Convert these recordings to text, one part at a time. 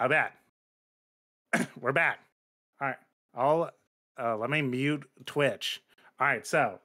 I bet. We're back. All right. I'll uh, let me mute Twitch. All right. So,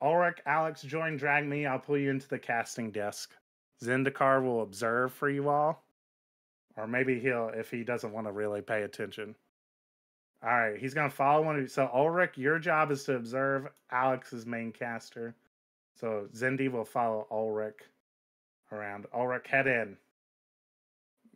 Ulrich, Alex, join Drag Me. I'll pull you into the casting desk. Zendikar will observe for you all, or maybe he'll if he doesn't want to really pay attention. All right, he's gonna follow one of you. So Ulrich, your job is to observe Alex's main caster. So Zendi will follow Ulrich around. Ulrich, head in.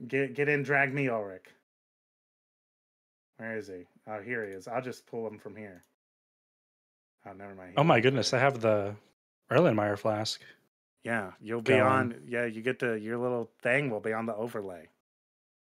Get get in, drag me, Ulrich. Where is he? Oh, here he is. I'll just pull him from here. Oh, never mind. Oh my goodness, I have the Erlenmeyer flask. Yeah, you'll be Going. on. Yeah, you get to your little thing will be on the overlay.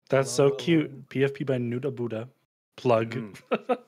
That's so cute. PFP by Nuda Buddha. Plug. Mm.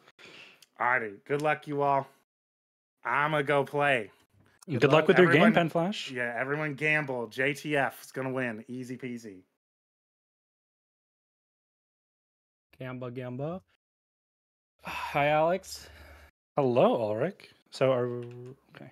Alrighty, good luck, you all. I'ma go play. Good, Good luck luck, with your game, Pen Flash. Yeah, everyone gamble. JTF is gonna win. Easy peasy. Gamba Gamba. Hi, Alex. Hello, Ulrich. So are okay.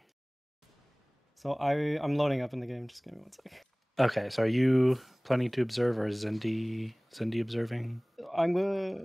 So I I'm loading up in the game. Just give me one second. Okay, so are you planning to observe or is Zendi Zendi observing? I'm gonna.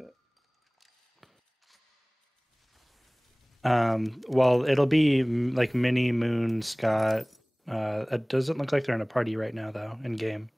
Um, well, it'll be like Mini Moon Scott. Uh, it doesn't look like they're in a party right now, though, in game.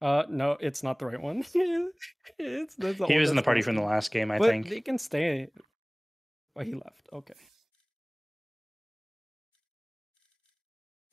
Uh, no, it's not the right one. it's that's the He was in the party one. from the last game, I but think. they can stay. Oh, he left. Okay.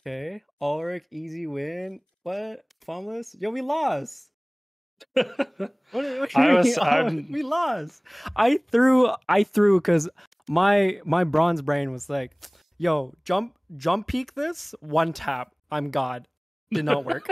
Okay, Ulrich, easy win. What? Formless? Yo, we lost. What, what I was- Oh, we lost. I threw. I threw because my my bronze brain was like, "Yo, jump jump peek this one tap. I'm God." Did not work.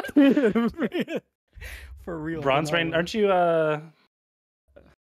For real. Bronze Rain, aren't you uh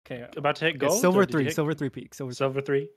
Okay. about to hit okay, gold? silver or did three. hit Silver three peak. Silver silver three.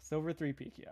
Silver three peak, yeah.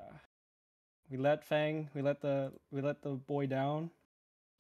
We let Fang, we let the we let the boy down.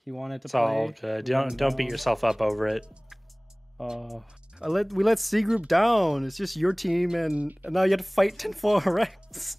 He wanted to It's play. all good. let Don't don't beat yourself up over it. Uh, I let we let C group down. It's just your team, and, and now you have to fight Tinfoil Rex.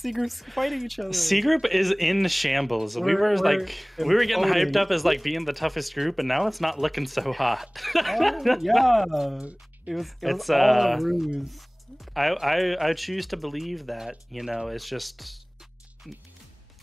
C group's fighting each other. C group is in shambles. we We're- were we're like we were getting hyped up as like being the toughest group, and now it's not looking so hot. Oh, yeah, it was. It It's, was all uh, a ruse. I, I I choose to believe that you know it's just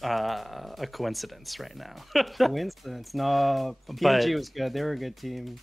uh, a coincidence right now. Coincidence. No, PNG But- was good. They were a good team.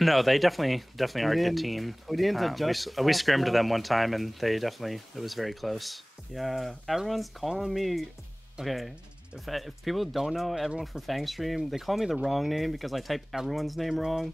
No, they definitely definitely are a good team. We didn't Um, we, adjust. we fast scrimmed enough. them one time, and they definitely it was very close. Yeah, everyone's calling me. Okay, if, if people don't know, everyone from Fang Stream, they call me the wrong name because I type everyone's name wrong.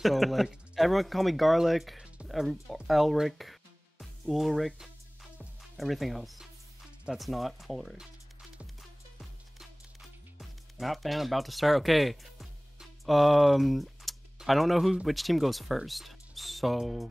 So like, everyone can call me Garlic, every, Elric, Ulrich, everything else. That's not Ulrich. Map ban about to start. Okay. Um, I don't know who which team goes first. So.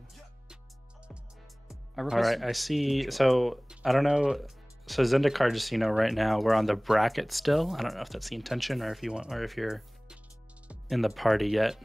I All right, I see. So I don't know. So Zendikar, just you know, right now we're on the bracket still. I don't know if that's the intention or if you want or if you're in the party yet.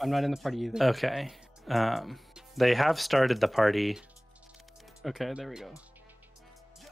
I'm not in the party either. Okay. Um, they have started the party. Okay, there we go.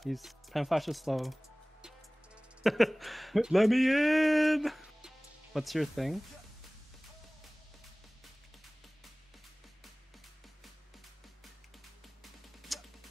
He's pen flash is slow. Let me in. What's your thing?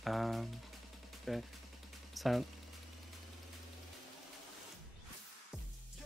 Um, Silent.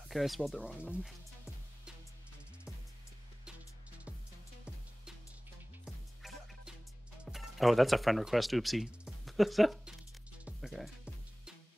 Okay, I spelled it wrong then. oh, that's a friend request. Oopsie. Okay.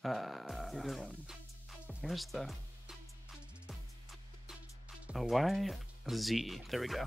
uh, where's the? Oh, why Z? There we go.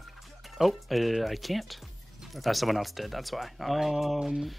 Oh, uh, I can't. Uh, someone else did. That's why. All right.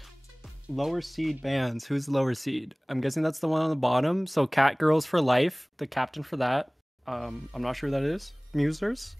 Lower seed bands. Who's the lower seed? I'm guessing that's the one on the bottom. So Cat Girls for Life, the captain for that. Um, I'm not sure who that is. Meowsers.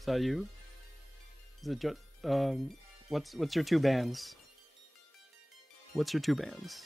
Is that you? Is it ju- um? What's what's your two bands? What's your two bands?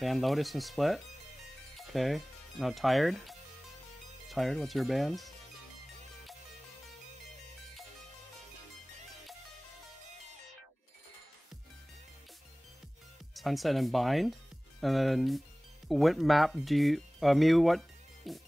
Band Lotus and Split. Okay. Now tired. Tired. What's your bands? Sunset and Bind. And then what map do you uh Mew what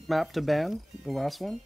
map to ban? The last one?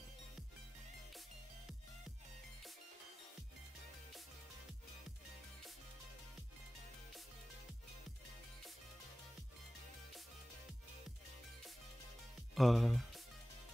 Uh,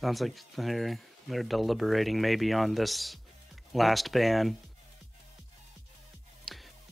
sounds like they're they're deliberating maybe on this last ban,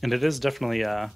and it is definitely uh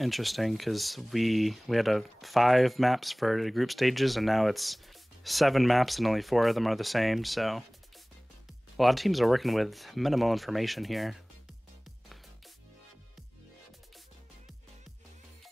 interesting because we we had a five maps for group stages, and now it's seven maps, and only four of them are the same. So a lot of teams are working with minimal information here.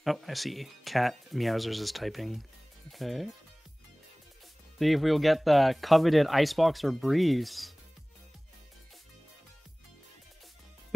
Oh, I see. Cat Meowsers is typing. Okay. See if we'll get the coveted icebox or breeze.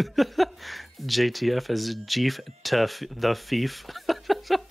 JTF is Jeef to f- the Thief.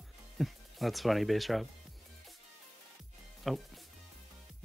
That's funny, bass drop. Oh,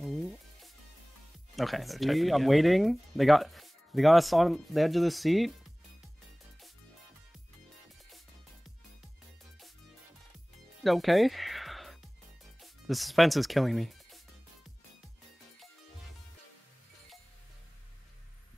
Ooh, okay. See, I'm waiting. They got they got us on the edge of the seat. Okay. The suspense is killing me.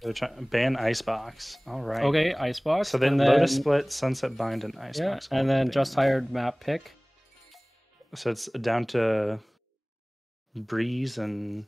They're trying ban Icebox. All right. Okay, icebox. So then, and Lotus Split, Sunset Bind, and Icebox. Yeah, and then just hired map pick. So it's down to Breeze, and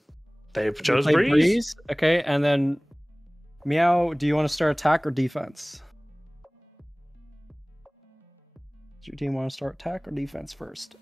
they chose play Breeze. Okay, and then Meow, do you want to start attack or defense? Does your team want to start attack or defense first?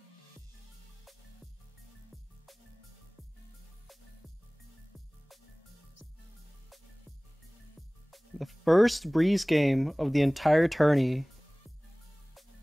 The first Breeze game of the entire tourney,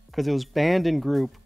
because it was banned in group.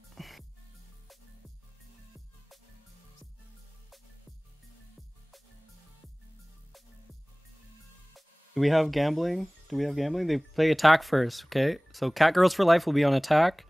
Do we have gambling? Do we have gambling? They play attack first, okay? So Cat Girls for Life will be on attack,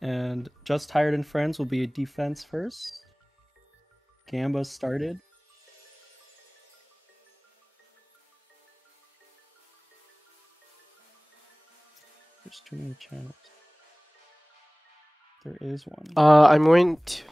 and Just Tired and Friends will be a defense first. Gamba started. There's too many channels. There is one. Uh, I'm going to.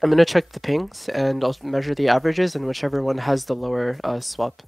I'm gonna check the pings and I'll measure the averages, and whichever one has the lower uh, swap.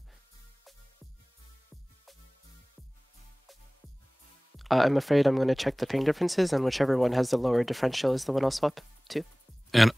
Uh, I'm afraid I'm gonna check the ping differences, and whichever one has the lower differential is the one I'll swap. To. And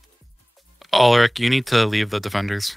Ulrich, you need to leave the defenders.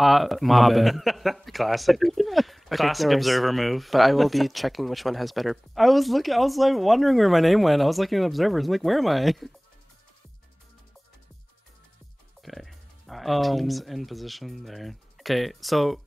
Uh, my bad. Classic. Okay, Classic no observer move. But I will be checking which one has better. I was looking. I was like wondering where my name went. I was looking at observers. I'm like, where am I? Okay. All right. teams Um, in position there. Okay, so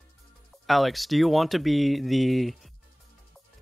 Alex, do you want to be the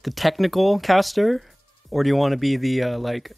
the technical caster, or do you want to be the uh, like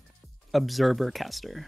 observer caster?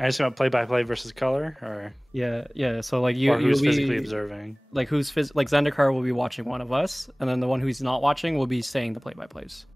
I just want play by play versus color, or, Yeah, yeah. So like you, or who's physically be, observing. like who's phys- like Zendikar will be watching one of us, and then the one who's not watching will be saying the play by plays.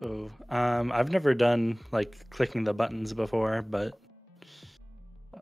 Oh, um, I've never done like clicking the buttons before, but I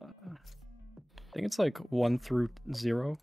think it's like one through zero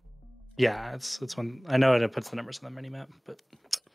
yeah, it's it's one. I know it puts the numbers on the mini map, but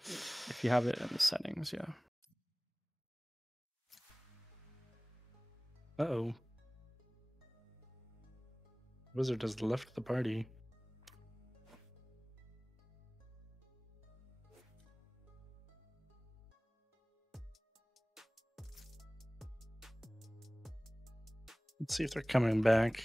if you have it in the settings. Yeah. uh oh, Wizard has left the party. Let's see if they're coming back.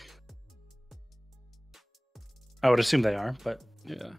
I would assume they are, but Yeah.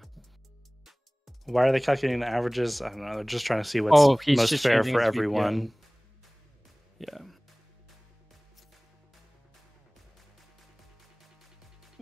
why are they calculating the averages? I don't know. They're just trying to see what's Oh, most fair for everyone. Yeah.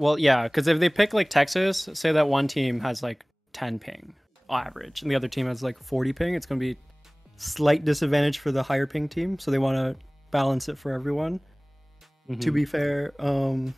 Well, yeah, because if they pick like Texas, say that one team has like 10 ping average, and the other team has like 40 ping, it's going to be slight disadvantage for the higher ping team. So they want to balance it for everyone. To Mhm. be fair, um,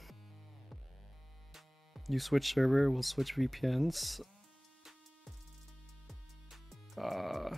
you switch server, we'll switch VPNs. Uh,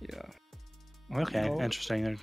yeah. okay, no. interesting.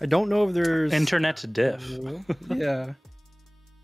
I don't know if there's Internet diff. yeah.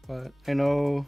But I know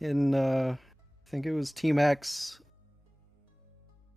in uh I think it was Team X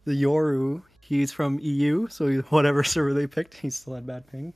the Yoru, he's from EU, so whatever server they picked, he still had bad ping.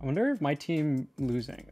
I wonder if my team losing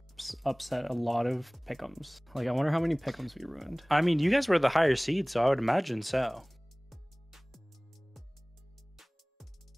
upset a lot of pickums. Like, I wonder how many pickums we ruined. I mean, you guys were the higher seed, so I would imagine so.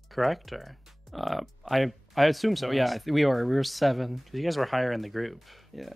Correct, or Uh, I I assume so. Yeah, I th- we are. We were seven. 'cause you guys were higher in the group. Yeah.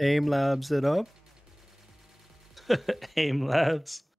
Aim labs it up. Aim labs.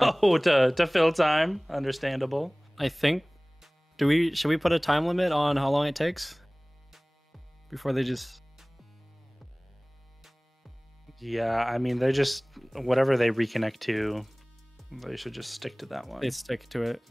Oh, to to fill time. Understandable. I think. Do we should we put a time limit on how long it takes before they just? Yeah, I mean, they're just whatever they reconnect to, they should just stick to that one. They stick to it.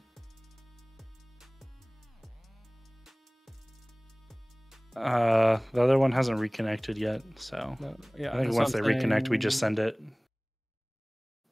Uh, the other one hasn't reconnected yet, so No, yeah, I think once they reconnect, we just send it.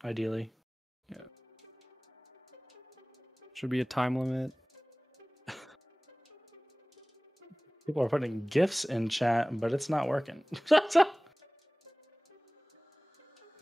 Ideally, yeah. Should be a time limit. people are putting gifs in chat, but it's not working. you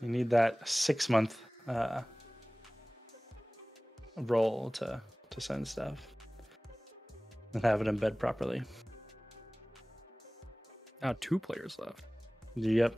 need that six month uh, roll to to send stuff and have it embed properly. Now two players left. Yep.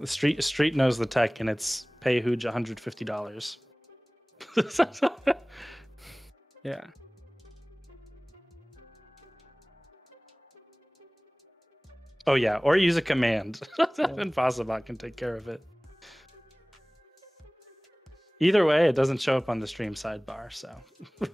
The street street knows the tech, and it's pay Hooge one hundred fifty dollars. Yeah. oh yeah, or use a command. and Fossabot can take care of it. Either way, it doesn't show up on the stream sidebar, so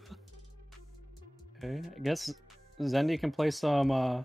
Okay. I guess Zendi can play some uh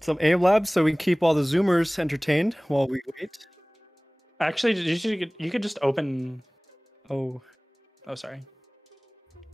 some aim labs so we can keep all the zoomers entertained while we wait. actually, you should you could just open. Oh, Oh, sorry.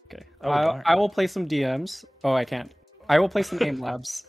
okay. Oh, I. I will play some DMs. Oh, I can't. I will play some aim labs.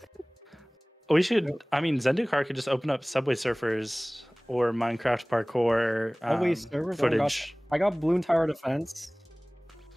We should. I mean, Zendikar could just open up Subway Surfers or Minecraft parkour um, Subway Surfers? Oh, God. footage. I got Balloon Tower Defense.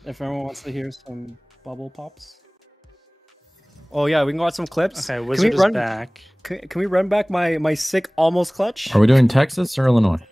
If everyone wants to hear some bubble pops. Oh yeah, we can watch some clips. Okay, can Wizard we is run? back. Can, can we run back my my sick almost clutch? Are we doing Texas or Illinois?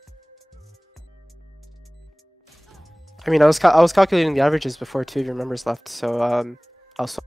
I mean, I was cal- I was calculating the averages before two of your members left, so um, also.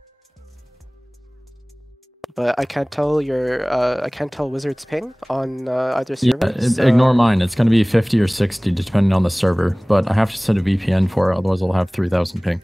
But I can't tell your uh, I can't tell Wizard's ping on uh, either Yeah, server. it- so- ignore mine. It's going to be 50 or 60 depending on the server, but I have to set a VPN for it, otherwise I'll have 3000 ping.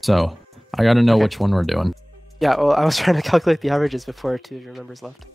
So I got to know Okay. which one we're doing. Yeah, well, I was trying to calculate the averages before two of your members left.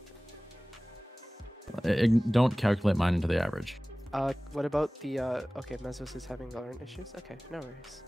I- don't calculate mine into the average. Uh, what about the uh? Okay, Mesos is having Valorant issues. Okay, no worries.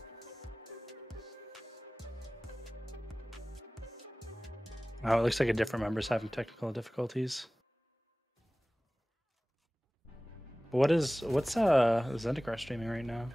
Oh, it looks like a different member's having technical difficulties. What is what's uh Zendikar streaming right now?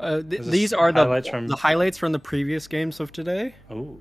Uh, th- these are the highlights from- the highlights from the previous games of today. Ooh.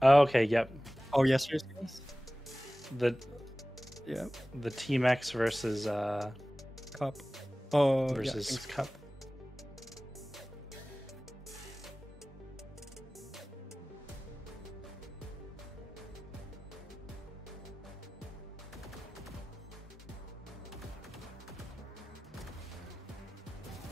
Oh, okay, yep. Oh, yesterday's games. The Yeah, the Team X versus uh cup. Oh, versus yeah, Cup.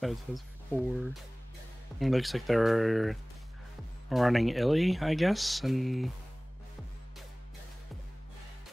That says four. It looks like they're running Illy, I guess, and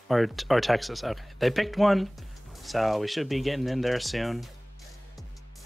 or or Texas. Okay, they picked one, so we should be getting in there soon.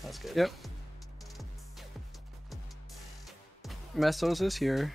That's good. Yep. Mesos is here.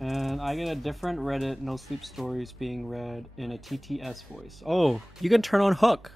And I get a different Reddit no sleep stories being read in a TTS voice. Oh, you can turn on Hook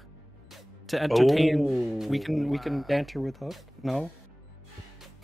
to entertain. we can we can banter with Hook. No.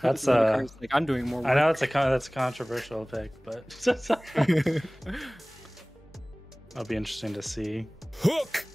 That's, Then uh, like I'm doing more. I know that's a con- that's a controversial pick, but that'll be interesting to see. Hook!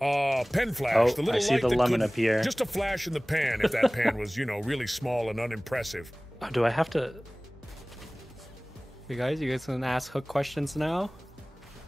Ah, pen flash. Oh, the little I see light the lemon appear. Just a flash in the pan if that pan was, you know, really small and unimpressive. Oh, do I have to? you guys, you guys can ask Hook questions now.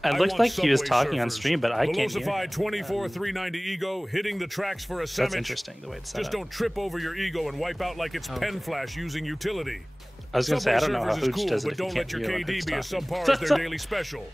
It I looked like he was Subway talking on stream, but I can't hear. Velocify 24 390 Ego, hitting the tracks for a That's seven. interesting the way it's set Just up. don't trip over your ego and wipe out like it's oh, Okay. pen flash using utility. I was gonna say I don't know how Hooch cool, does it but if don't can't let your KD Hooch be as subpar as their daily special.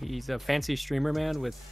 He's a fancy streamer man with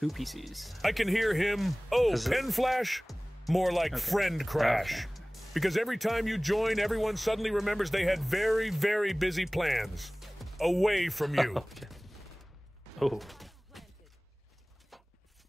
Two PCs. I can hear him. Oh, Is it- pen flash? More like friend crash. Because every time you join, everyone suddenly remembers they had very, very busy plans away from you. Oh, okay. Oh,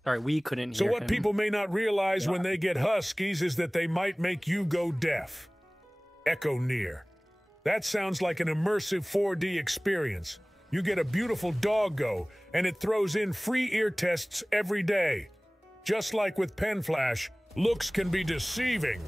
Sorry, we couldn't hear. so what him. people may not realize when they get huskies is that they might make you go deaf. Echo near. That sounds like an immersive 4D experience. You get a beautiful doggo, and it throws in free ear tests every day. Just like with Pen Flash, looks can be deceiving.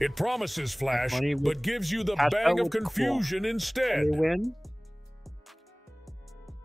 It promises flash, but gives you the Cash bang of would be cool. confusion They instead. win.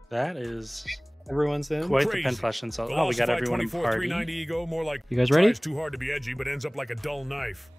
that is Everyone's in. quite the Crazy. pen flash insult. Oh, we got everyone in 24 party. ego, more like You guys ready? tries too hard to be edgy, but ends up like a dull knife.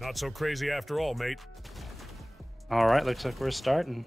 Not so crazy after all, mate. All right, looks like we're starting.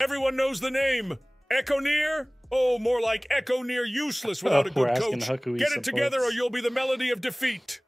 Everyone knows the name. Echo Near? Oh, more like Echo Near useless oh, without Oh, a good coach. Huck who Get it together or you'll be the melody of defeat.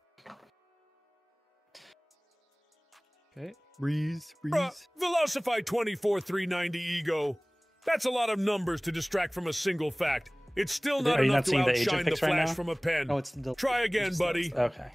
Okay. Breeze, breeze. Bruh, Velocify 24 390 ego. That's a lot of numbers to distract from a single fact. It's still not Are enough not to seeing the outshine the picks right flash now? from a pen. Oh, it's the Try again, it's- buddy. Okay.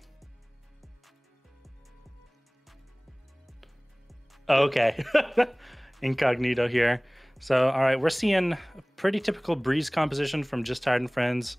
Okay. Incognito here. So, all right, we're seeing a pretty typical breeze composition from Just Tired and Friends,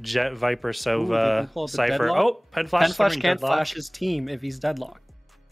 Jet Viper, Sova, can pull up the Cypher. Oh, Pen Flash. Pen Flash can't deadlock. flash his team if he's deadlocked.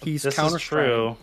He's This counter is true.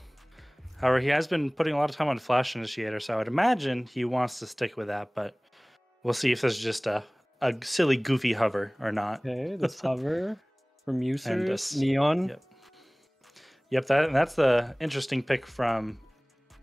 However, he has been putting a lot of time on Flash Initiator, so I would imagine he wants to stick with that, but we'll see if this is just a, a silly, goofy hover or not. Okay, this hover from users. this- Neon. Yep. Yep, that that's the interesting pick from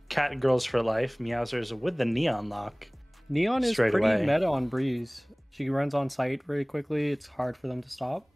Cat Girls for Life, Meowsers with the neon lock. Neon is pretty away. meta on Breeze. She runs on site very quickly. It's hard for them to stop.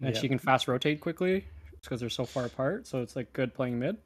And Yep. she can fast rotate quickly because they're so far apart. So it's like good playing mid.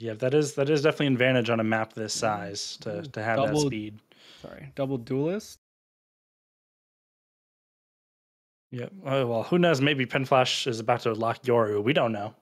Yeah, that is that is definitely an advantage on a map this size to, to have that speed. Sorry, double duelist. Yep. Oh, well, who knows? Maybe Penflash is about to lock Yoru. We don't know.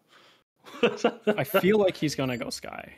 I feel like he's gonna go Skye.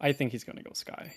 I think he's gonna go Skye.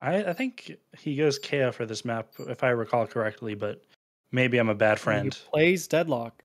I, I think he goes KAY/O for this map, if I recall correctly, but maybe I'm a bad friend. He plays Deadlock.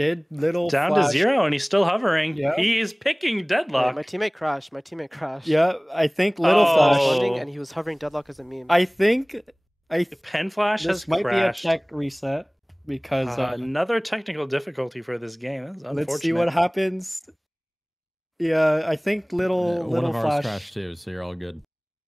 Did little Down Flash- to zero, and he's still hovering. Yeah. He's picking Yeah, deadlock. my teammate crashed. My teammate crashed. Yeah, I think little Oh. Flash. Funding, and he was hovering deadlock as a meme. I think I th- Pen Flash this has might crashed. be a tech reset because Uh, uh, another technical difficulty for this game. That's let's see what happens. Yeah, I think little Yeah, one little of ours Flash. crashed too, so you're all good.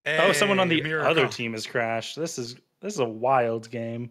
Oh, someone on the Hey, Mirror other team has crashed. This is this is a wild game.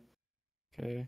Okay.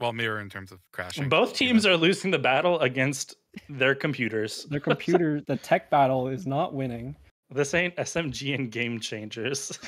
Well, mirror in terms of crashing. Both you teams know. are losing the battle against their computers. Their computer, the tech battle is not winning. This ain't SMG and game changers.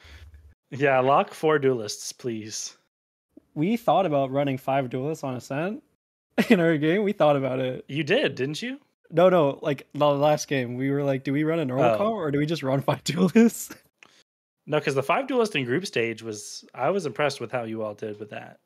yeah, lock four duelists, please. We thought about running five duelists on Ascent in our game. We thought about it. You did, didn't you? No, no, like the last game, we were like, do we run a normal Oh. comp or do we just run five duelists? No, because the five duelist in group stage was I was impressed with how you all did with that.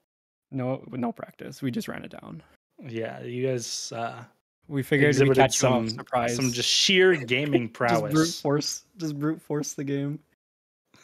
No, no practice. We just ran it down. Yeah, you guys uh, We figured we catch some some surprise. some just sheer gaming just brute prowess. force, just brute force the game.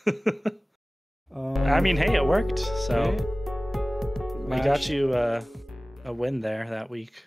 Um, I mean, hey, it worked. So okay. we got you uh, a win there that week.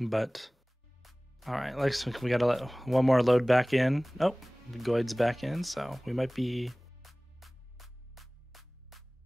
But all right, let's we got to let one more load back in. Oh, Goid's back in, so we might be.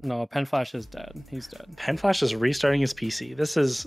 No, Penflash is dead. He's dead. Penflash is restarting his PC. This is.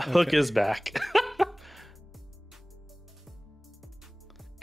Hook is back.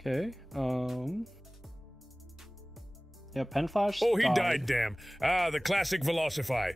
Okay. Um. Yeah, Penflash. Oh, he died, damn. Ah, the classic Velocify.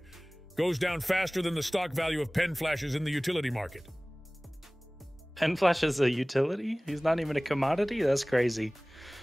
Goes down faster than the stock value of pen flashes in the utility market. Penflash is a utility. He's not even a commodity. That's crazy.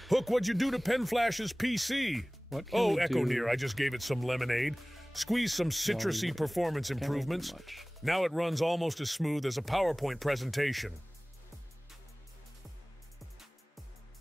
Hook, what'd you do to Penflash's PC? What can Oh, we Echo do? Near, I just gave it some lemonade. Squeeze some citrusy performance Can't really do improvements. Now it runs almost as smooth as a PowerPoint presentation.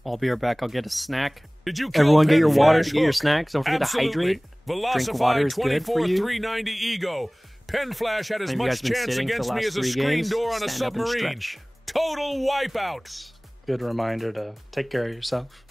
I'll be right back. I'll get a snack. Did you kill Everyone, get your water, get your snacks. Don't forget Absolutely. to hydrate. Velocify water is good for 24 you. 390 Ego. Pen Flash had as Maybe much chance sitting for the against me as a screen games. door on a Stand up and submarine. Total wipeout. good reminder to take care of yourself.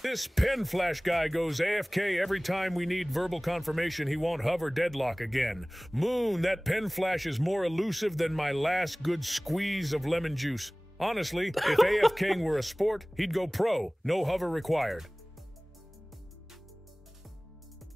This pen flash guy goes AFK every time we need verbal confirmation he won't hover deadlock again. Moon, that pen flash is more elusive than my last good squeeze of lemon juice. Honestly, if AFKing were a sport, he'd go pro. No hover required.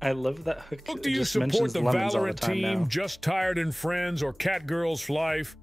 I love that Hook Hook, do you support the all the Valorant team, now. Just Tired and Friends, or Cat Girls Life?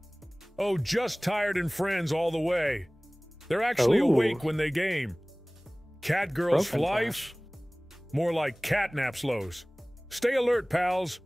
Oh, Just Tired and Friends all the way. They're actually Ooh. awake when they game. Cat Girls for Broken Life? Flash. More like catnap slows. Stay alert, pals.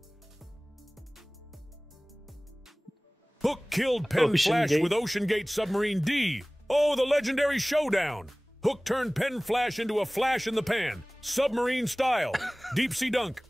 Hook killed Pen Ocean Flash Gate. with Ocean Gate Submarine D. Oh, the legendary showdown. Hook turned Pen Flash into a flash in the pan. Submarine style. Deep sea dunk.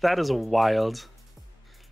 That is wild.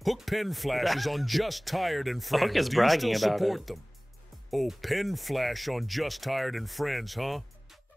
Hook Pen Flash is on Just Tired and Friends. Hook is Do bragging you still about support it. them? Oh, Pen Flash on Just Tired and Friends, huh?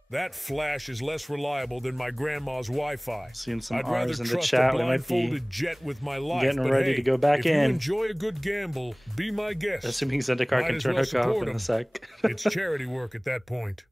That flash is less reliable than my grandma's Wi-Fi. Seeing some I'd rather R's in the trust chat. a We might be blindfolded jet with my life. getting ready hey, to go back if in. you enjoy a good gamble, be my guest. Assuming Zendikar can turn well Hook off in a sec. it's charity work at that point.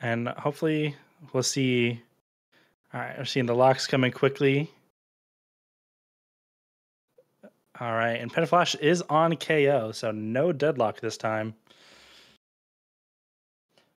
and hopefully we'll see. All right, we're seeing the locks coming quickly. All right, and Penflash is on KAY/O, so no deadlock this time.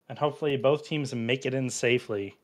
And hopefully both teams make it in safely.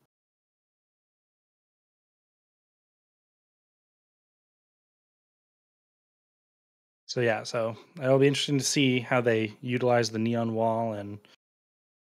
So yeah, so it'll be interesting to see how they utilize the neon wall and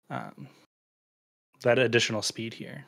um, that additional speed here.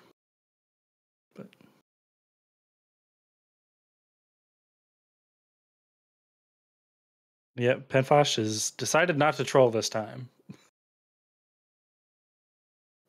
Yeah, Penflash has decided not to troll this time.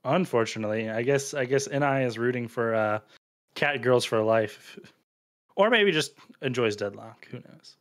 Unfortunately, I guess I guess Ni is rooting for uh, Cat Girls for Life, or maybe just enjoys Deadlock. Who knows?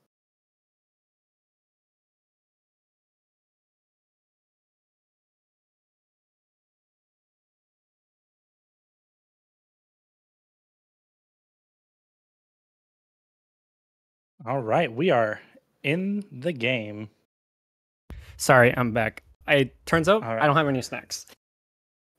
All right, we are in the game. Sorry, I'm back. I turns out right. I don't have any snacks.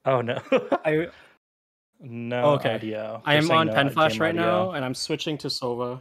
Oh no, I no oh, Okay. audio. I am on no Pen Flash game right now, and I'm switching to Sova.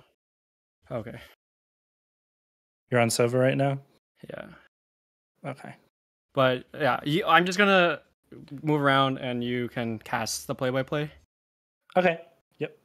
Okay. You're on Sova right now. Yeah. Okay. But yeah, you, I'm just gonna move around, and you can cast the play-by-play. Okay. Yep.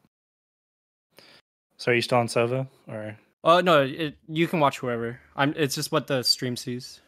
So are you still on Sova or? Oh no, it, you can watch whoever. I'm. It's just what the stream sees.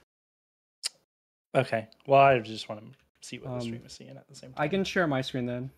Okay. Well, I just want to see what the Um, stream is seeing at the same time. I can share my screen then.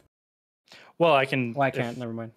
Well, I can. Well, I can't. Never mind.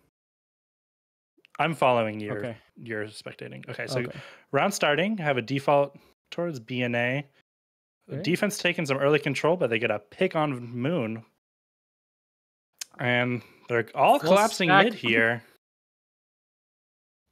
I'm following your Okay. your spectating. Okay. So okay. round starting, have a default towards BNA. Okay. Defense taking some early control, but they get a pick on Moon, and they're all Full collapsing stack. mid here.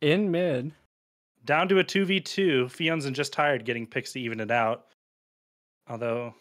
In mid. down to a 2v2. Fion's and just tired getting picks to even it out. Although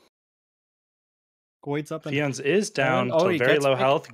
Goid's up and Fion's is down oh, to very low picked. health.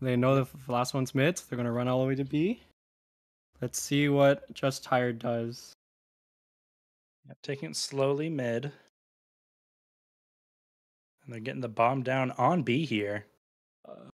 they know the last one's mid. So they're gonna run all the way to B. Let's see what Just Tired does. Yep, taking it slowly mid. And they're getting the bomb down on B here. Uh,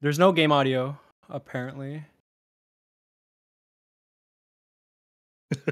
there's no game audio apparently.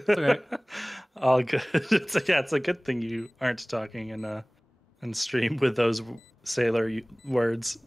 Okay. All good. It's a, yeah, it's a good thing you aren't talking in uh in stream with those sailor words.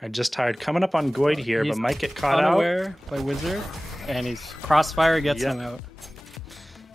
I'm just tired. Coming up on Goid here, but he's might get caught out. By Wizard, and he's crossfire gets Yep. him out.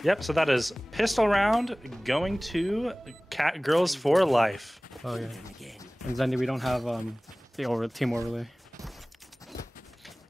Yep, so that is pistol round going to Cat Girls for Life. Oh yeah. And Zendi, we don't have um the over team overlay.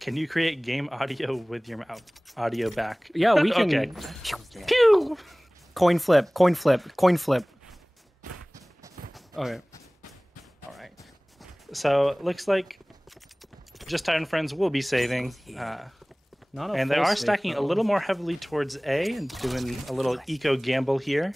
Can you create game audio with your mouth audio back? Yeah, we can. okay. Pew! Coin flip, coin flip, coin flip. Okay. All right. So it looks like just Titan Friends will be saving. Uh, Not a and they are save, stacking a little more heavily towards A and doing a little eco gamble here.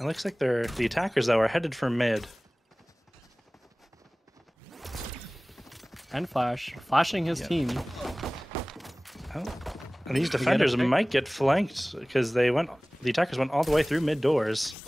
It looks like they're the attackers though are headed for mid. And Flash, flashing his Yeah. team. Oh. And these defenders pick? might get flanked because they went the attackers went all the way through mid doors.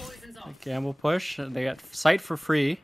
Gamble push. They got sight for free.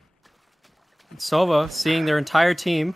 And Sova seeing their entire team.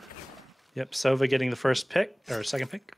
Yep, Sova getting the first pick or second pick,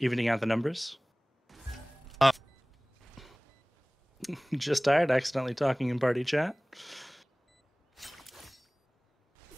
evening out the numbers. Uh. Just tired, accidentally talking in party chat.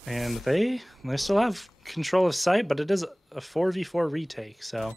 And they they still have control of sight, but it is a 4v4 retake, so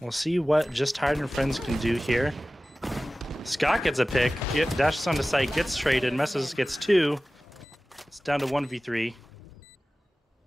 we'll see what Just Tired and Friends can do here. Scott gets a pick, get, dashes onto sight, gets traded, Messes gets two. It's down to 1v3.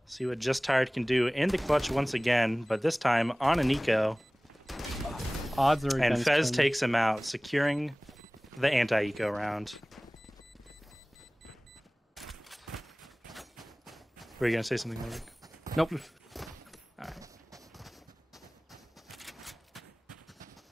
See what Just Tired can do in the clutch once again, but this time on an eco. Odds are And Fez him. takes him out, securing the anti-eco round. Were you gonna say something, Ludwig? Nope. All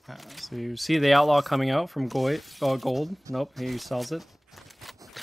right. So you see the outlaw coming out from Gold. Uh, gold. Nope, he sells it.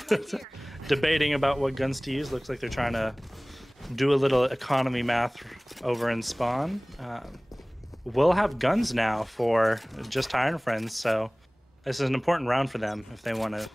Debating about what guns to use. Looks like they're trying to do a little economy math over in spawn. Um, we'll have guns now for just Iron Friends, so this is an important round for them if they want to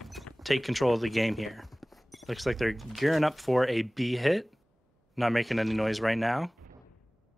take control of the game here. Looks like they're gearing up for a B hit. Not making any noise right now.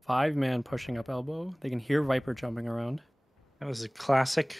Five man pushing up elbow. They can hear Viper jumping around. That was a classic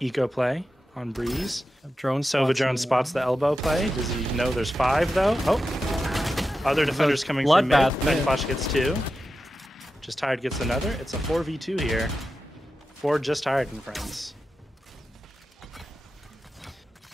eco play on Breeze. Drone Sova spots drone spots the elbow play. Does he know there's five though? Oh, other defenders coming from mid. Ben. Flash gets two. Just tired gets another. It's a four v two here. For just tired and friends.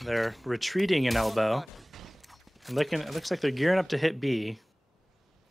They're retreating in elbow. And looking, it looks like they're gearing up to hit B.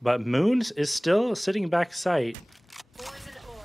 But Moon is still sitting back sight,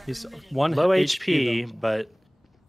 He's one low HP. HP, but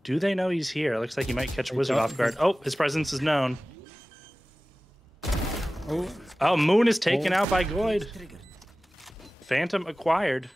do they know he's here? It looks like he might catch Wizard off guard. Oh, his presence is known. Oh, Oh, Moon is taken Oh. out by Goyd. Phantom acquired.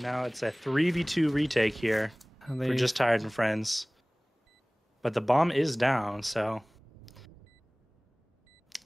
Now it's a 3v2 retake here. and We're just tired and friends. But the bomb is down, so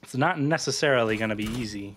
it's not necessarily going to be easy.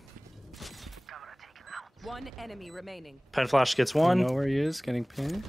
One enemy remaining. Penflash gets don't one, know where he is, getting pinged.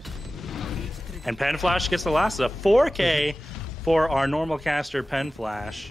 and Penflash gets the last. A 4K for our normal caster Penflash.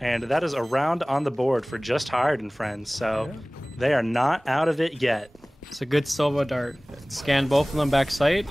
And that is a round on the board for just hired and friends. So Yeah. they are not out of it yet. It's a good Sova dart. Scan both of them back sight,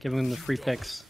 giving them the free picks.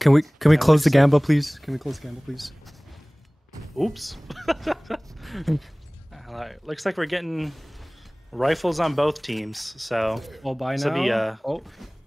Can we can we close the gamble, please? Can we close the gamble, please? Oops. Alright, looks like we're getting rifles on both teams. So All buy This'll now. be, uh, oh,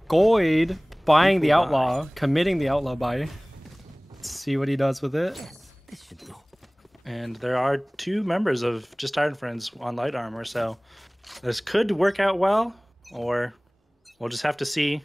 Goyd buying the equal outlaw, committing the outlaw buy. Let's see what he does with it. and there are two members of Just Iron Friends on light armor, so this could work out well, or we'll just have to see.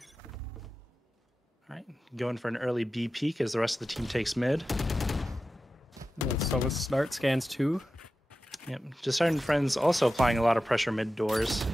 Alright, going for an early B peak as the rest of the team takes mid. Sova start scans too. Yep, Just Iron Friends also applying a lot of pressure mid doors.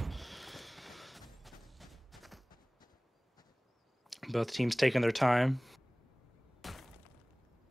Both teams taking their time.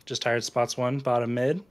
Just tired spots one, bottom mid.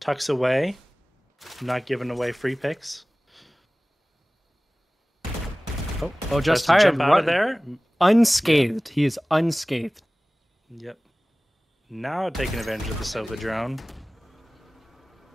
Tucks away. Not giving away free picks. Oh, Oh, just tired. jump out of there. Unscathed. He is unscathed. Yep. Now taking advantage of the Sova drone.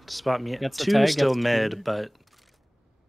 Spot me. Gets the Two tag, still mid, but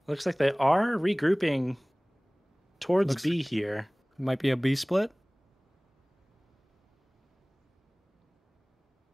looks like they are regrouping towards Looks- B here. Might be a B split.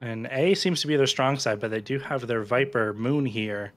And A seems to be their strong side, but they do have their Viper Moon here.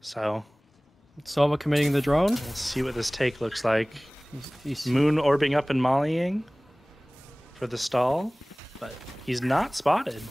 So Sova committing the drone. Let's see what this take looks like. He's- Moon orbing up and mollying for the stall, but he's not spotted.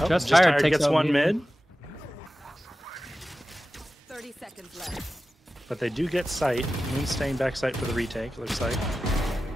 Oh, Just Tired takes gets one Moon. mid, 30 seconds left. but they do get sight. Moon staying back sight for the retake, looks like.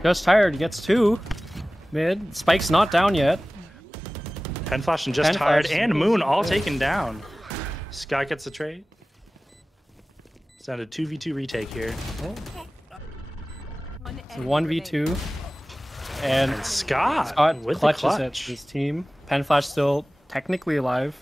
Just tired. Gets two. Mid. Spike's not down yet. Penflash and Just Penflash Tired is and. Moon all taken down. Scott gets the trade. It's down to 2v2 retake here. One It's enemy one v remaining. two. And And Scott, Scott with clutches clutch. His team. Penflash still technically alive,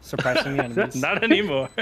suppressing the enemies. Not anymore.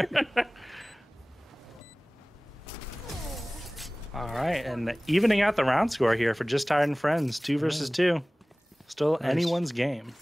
All right, and evening out the round score here for Just Tired and Friends, two versus two. Still Nice. anyone's game.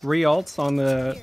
Three alts on the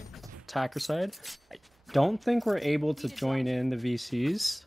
attacker side. I don't think we're able to join in the VCs.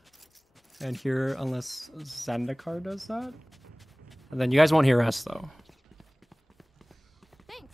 And here, unless Zendikar does that. And then you guys won't hear us, though. Thanks.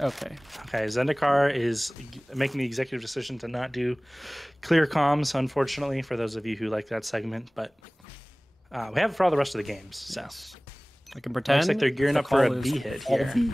Okay. Okay, Zendikar is making the executive decision to not do clear comms, unfortunately, for those of you who like that segment. But uh, we have it for all the rest of the games. So I can pretend. looks like they're gearing the up for a call is B hit here. V.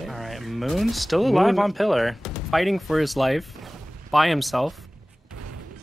All right, Moon still alive Moon- on pillar. Fighting for his life by himself.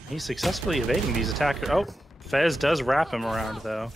He's successfully evading these attackers. Oh, Fez does wrap him around though,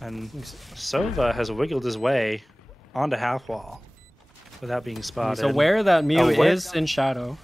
and Sova has wiggled his way onto half wall without being spotted. He's aware that Mew Aware- is in shadow.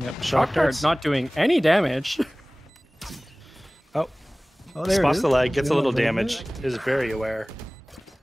Yep, Shock shock darts. Dart's not doing any damage. Oh, Oh, there it spots is. the leg, gets a little damage. Is very aware.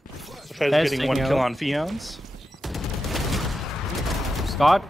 Fez Fez getting one taking kill out- on Fion's. Scott,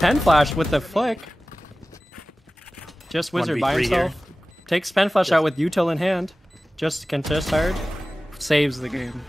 pen flash with the flick. Just wizard by 1v3 here. himself. Takes pen flash out with util in hand. Just can just tired. Saves the game.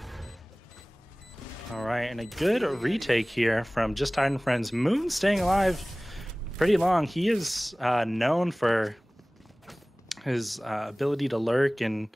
All right, and a good retake here from Just and Friends. Moon staying alive pretty long. He is uh, known for his uh, ability to lurk and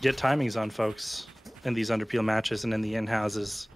get timings on folks in these underpeel matches and in the in houses.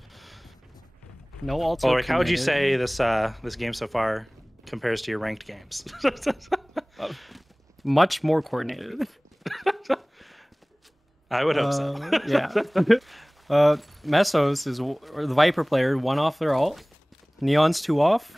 No also. Ulrich, how would you say this uh, this game so far compares to your ranked games? Much more coordinated. I would hope so. Uh, yeah. uh, Mesos is or the Viper player, one off their alt. Neon's two off.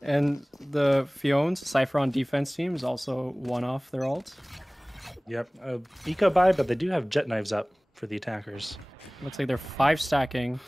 And the Fion's Cypher on defense team is also one off their alt. Yep, uh, eco buy, but they do have jet knives up for the attackers. Looks like they're five stacking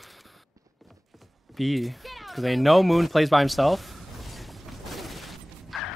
B because they know Moon plays by himself.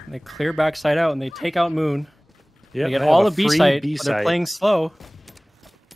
And they clear backside out and they take out Moon. Yep, they get have all the B free site, B but they're playing slow.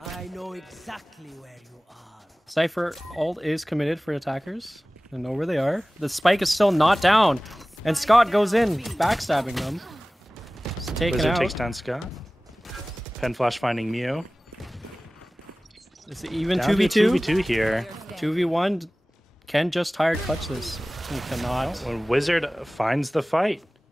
I know exactly where you are. Cypher ult is committed for attackers. They know where they are. The spike is still not down. And Scott goes in, backstabbing them. He's taken Wizard out. takes down Scott. Pen flash finding Mew. It's even 2v2. 2v2 here. 2v1. Can just tired clutch this. He cannot. When Wizard finds the fight.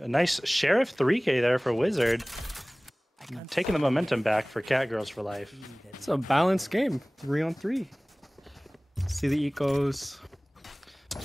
A nice Sheriff 3k there for Wizard. Taking the momentum back for Catgirls for life. It's a balanced game. Three on three. See the ecos.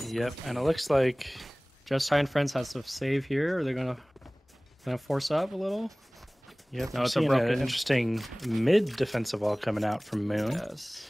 Yep, and it looks like Just Tired Friends has to save here. Are they're gonna gonna force up a little. yep, No, it's a broken- interesting mid defensive wall coming out from Moon. Yes.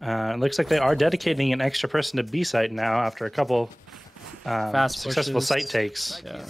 Uh, it looks like they are dedicating an extra person to B site now after a couple um, Fast successful pushes. site takes. Yeah.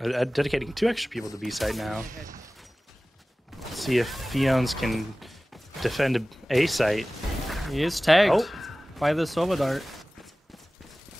Uh, uh, dedicating two extra people to B site now. See if Fiones can defend A site. He is tagged Oh. by the Sova Dart.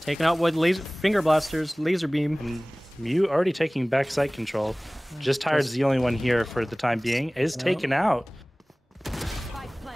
Taken out with laser finger blasters, laser beam. And Mew already taking back site control. Just Tired's the only one here for the time being. Is taken out.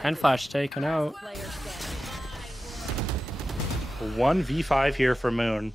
Penflash taken out. One V5 here for Moon.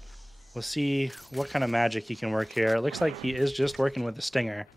We'll see what kind of magic he can work here. It looks like he is just working with the Stinger.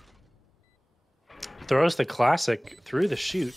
Throws the classic through the shoot.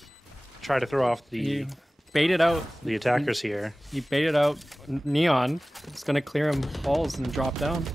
Try to throw off the He baited out. the attackers here. He baited out Neon. It's gonna clear him balls and drop down.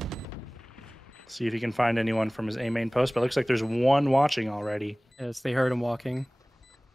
See if he can find anyone from his A main post, but it looks like there's one watching already. Yes, they heard him walking.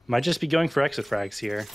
Might just be going for exit frags here.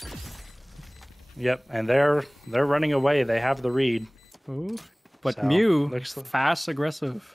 Yep, and they're they're running away. They have the read. Ooh. But So, Mew, looks fast, aggressive.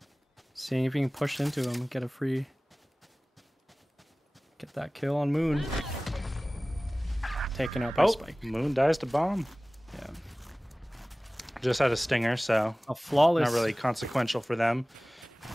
Seeing if he can push into him, get a free. Get that kill on Moon. Taken out by Oh, Spike. Moon dies to bomb. Yeah. Just had a stinger, so A flawless. not really consequential for them.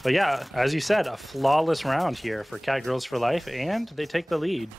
But yeah, as you said, a flawless round here for Cat Girls for Life, and they take the lead.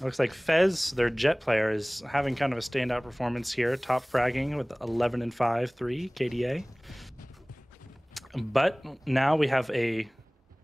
Looks like Fez, their jet player, is having kind of a standout performance here, top fragging with 11 and 5, 3 KDA. But now we have a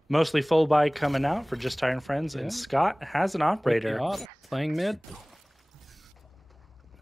mostly full buy coming out for Just Tired and Friends, Yeah. and Scott has an operator. up, Playing mid.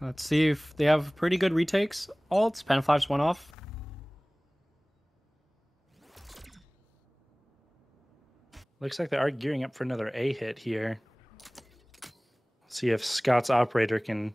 Let's see if they have pretty good retakes. Alts, pen flash one off. Looks like they are gearing up for another A hit here. See if Scott's operator can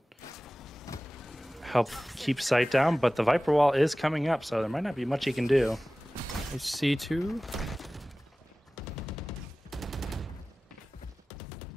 help keep sight down, but the Viper wall is coming up, so there might not be much he can do. C2.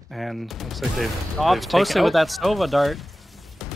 And looks like they've, Off they've posted taken, with oh, that Sova dart.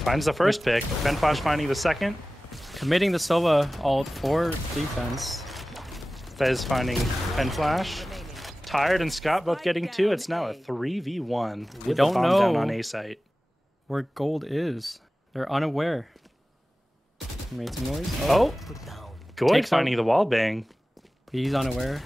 finds the first pick. Penflash finding the second. Committing the Sova alt for defense. Fez finding Penflash. Remaining. Tired and Scott both getting two. It's now a A. 3v1 with don't bomb down know. on A site. Where gold is. They're unaware. Made some noise. Oh, Put down. Goy finding the wall bang He's unaware.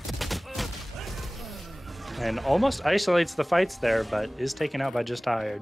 and almost isolates the fights there, but is taken out by just tired.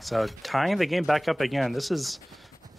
So tying the game back up again. This is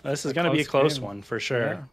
this is A going to be a close close game. one for sure. Yeah.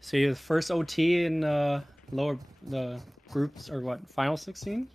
See the first OT in uh, lower the groups or what final 16?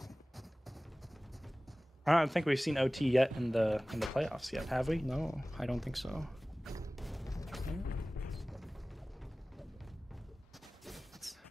I don't think we've seen OT yet in the in the playoffs yet, have we? No, I don't think so.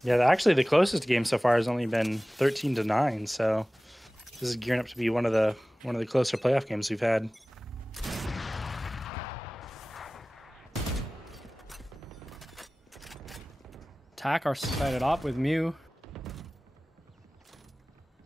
Yeah, actually, the closest game so far has only been 13 to nine. So this is gearing up to be one of the one of the closer playoff games we've had. Attack are sped up with Mew.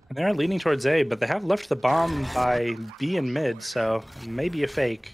And they're leaning towards A, but they have left the bomb by B and mid, so maybe a fake.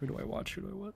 Who do I watch? Who do I watch?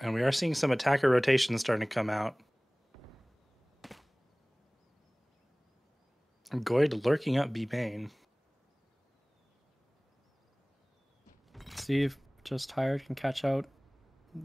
And we are seeing some attacker rotations starting to come out. Goyd lurking up B main. See if just tired can catch out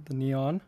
the neon.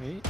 Wait.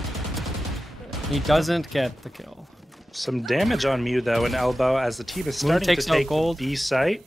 He doesn't get the kill. Some damage on Mew though and elbow as the team is Moon starting takes to out take gold. B site.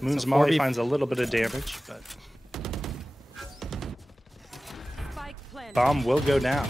Moon's a Molly finds a little bit of damage, but bomb will go down.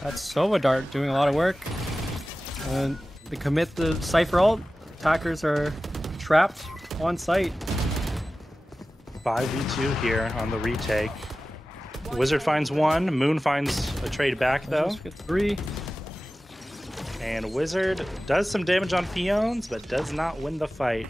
That's Sova Dart doing a lot of work. And they commit the Cypher ult. Attackers are trapped on site. 5v2 here on the retake. Wizard finds one. Moon finds a trade back though. Three. And Wizard does some damage on Peons, but does not win the fight.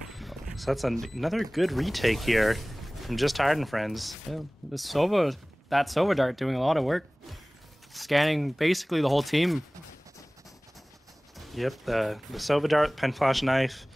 So that's an- another good retake here from Just Tired and Friends. Yeah, the Sova, that Sova Dart doing a lot of work. Scanning basically the whole team. Yep, the, the Sova Dart, Pen Flash Knife,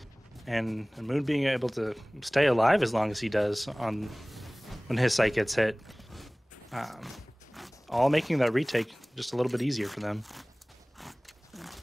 and, and Moon being able to stay alive as long as he does on when his sight gets hit. Um, all making that retake just a little bit easier for them.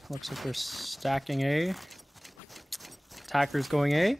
Looks like they're stacking A. Attackers going A.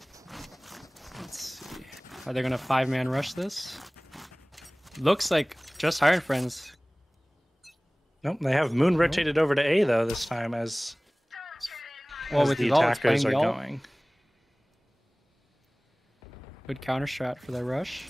Let's see. Are they gonna five man rush this? Looks like just tired friends. Nope, they have Moon rotated over to A though this time as, Well, as with the attackers are going. Good counter strat for their rush.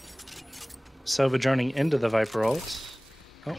Sova joining into the Viper ult. Oh.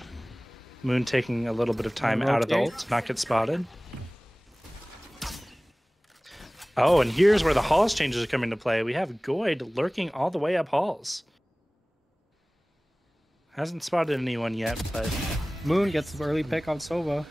Moon taking a little bit of time out of the ult, to not get spotted. Oh, and here's where the halls changes are coming into play. We have Goyd lurking all the way up halls. Hasn't spotted anyone yet, but Moon gets the early pick on Sova.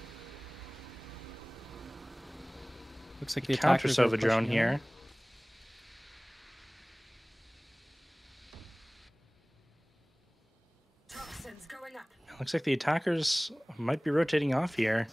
Looks like the counter Sova drone here. Looks like the attackers might be rotating off here,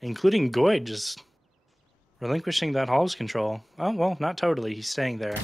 including Goyd just relinquishing that halls control. Oh, well, not totally. He's staying there.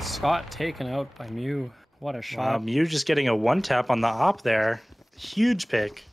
Scott taken out by Mew. What a shot. Um, you just getting a one tap on the op there. Huge pick.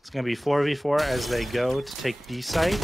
It's going to be 4v4 as they go to take B site.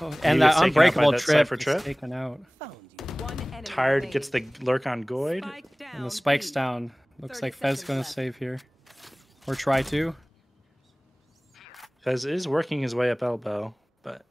Oh, and that taken out unbreakable that trip Cypher is trip. taken out. Found you. One enemy Tired gets the lurk on Goyd. Spike down. And the spike's down. Looks like Fez gonna save here. Or try to. Fez is working his way up elbow, but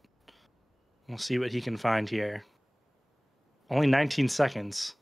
we'll see what he can find here. Only 19 seconds.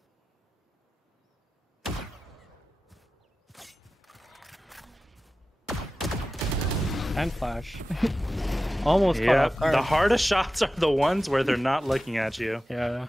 And flash. Almost Yeah, the hardest shots are the ones where they're not looking at you. Yeah.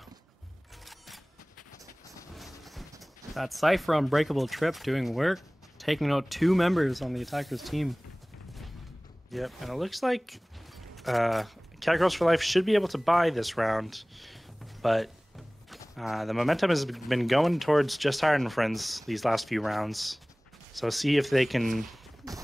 That Cypher Unbreakable Trip doing work, taking out two members on the attacker's team. Yep, and it looks like uh, Cat Girls for Life should be able to buy this round, but uh, the momentum has been going towards Just Tired Friends these last few rounds. So see if they can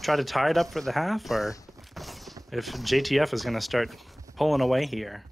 try to tie it up for the half, or if JTF is going to start pulling away here.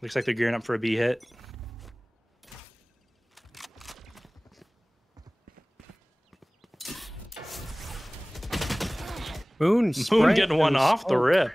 Looks like they're gearing up for a B hit. Moon, Moon getting one off the oh. rip.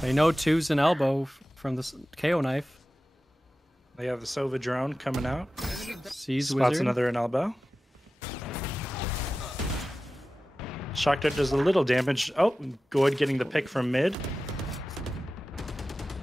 They know two's an elbow from the KAY/O knife. They have the Sova drone coming out. Sees Spots wizard. another in elbow. Shock Dart does a little damage. Oh, Goyd getting the pick from mid.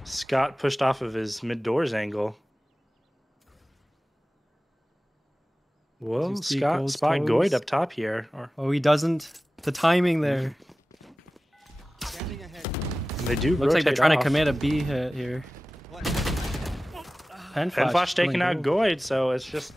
Scott pushed off of his mid doors angle. Whoa, you see Scott Gold's spot toes? Goyd up top here. Or Oh, he doesn't. The timing there. Mm-hmm. they do Looks like they're rotate trying to commit a B hit here. Pen Pen Flash taking out Gold. Goyd, so it's just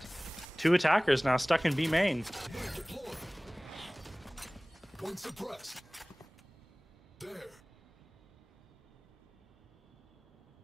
two attackers now stuck in B main. Point suppressed. There.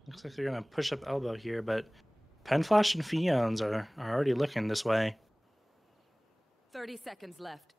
Looks like they're gonna push up elbow here, but Pen Flash and Fiones are, are already looking this way. 30 seconds left.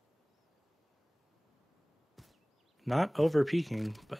Not over peaking, but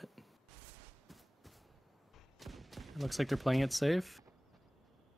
It looks like they're playing it safe.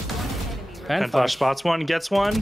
Enemy Pen Pen Flash Flash spots one, gets one,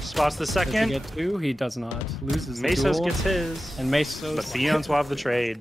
spots the does he second. get two. He does not. Loses the Mesos gets his, and Mesos. but Fiones will have the trade.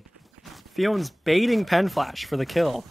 Fion's baiting Pen Flash for the kill.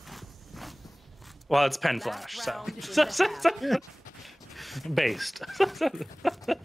Well, it's Pen Flash, so round in the half. based.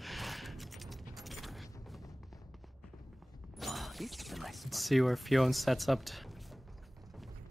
Let's see where Fion sets up. t-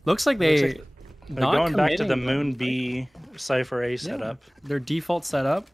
Looks like they Looks like They're going back to the Moon but B Cypher A Yeah. setup. Their default setup.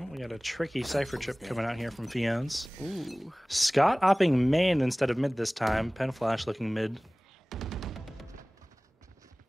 Oh, we got a tricky Cypher trip coming out here from Fiones. Ooh. Scott opping main instead of mid this time. Pen Flash looking mid.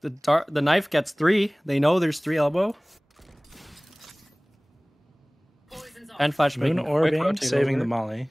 The dar- the knife gets three. They know there's three elbow. Pen Flash Moon making a quick orbing, rotate saving the over. molly.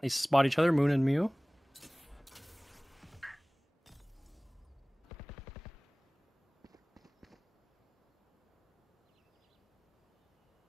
They spot each other, Moon and Mew.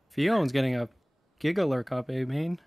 Fion's getting a Giga Lurk up, eh, main?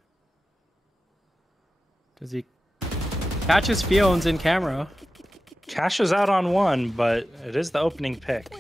Does he catches Fion's in camera? Cashes out on one, but it is the opening pick.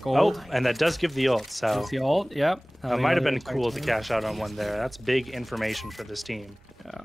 Gold. Oh, and that does give the ult, so That's the ult. Yep. that might have been cool to cash out on one there. That's big information for this team. Yeah.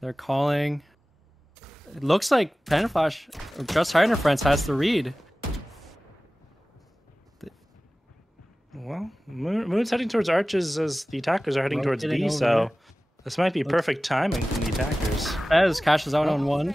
They're calling. It looks like Penflash or Just Tired Friends has the read. Well, Moon's heading towards arches as the attackers are heading towards B, so there. this might be perfect timing from the attackers. Fez cashes out on one.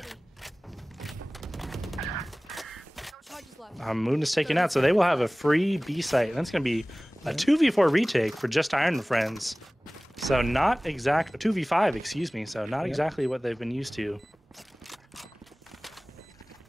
Charges left. Um, Moon is taken out, so they will have a free B site. And that's going to be a 2v4 retake for just Iron Friends. So not exact 2v5, excuse me. So not exactly what they've been used to.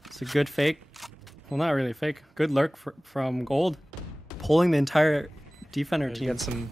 It's a good fake. Well, not really fake. Good lurk fr- from Gold, pulling the entire defender We team. got some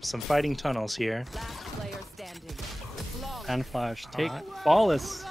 some fighting tunnels here. Last player standing. Flawless. Penflash take Alright. flawless.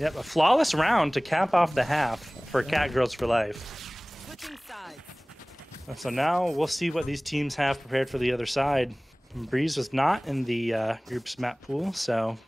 Yep, a flawless round to cap off the half for Catgirls for Life. Switching sides. So now we'll see what these teams have prepared for the other side. Breeze was not in the uh, group's map pool, so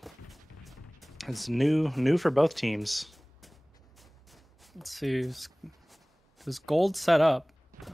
it's new new for both teams. Let's see. is- Does Gold set up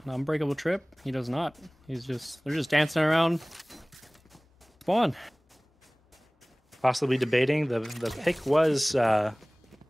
an unbreakable trip? He does not. He's just they're just dancing around. Spawn. Possibly debating the the pick was uh,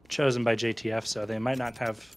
chosen by JTF, so they might not have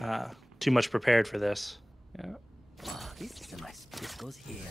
uh, too much prepared for this. Yeah. This nice. This goes here.